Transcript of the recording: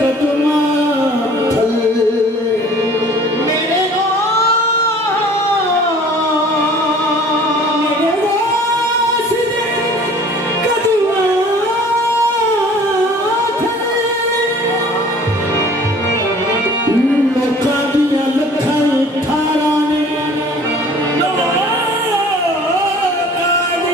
Cut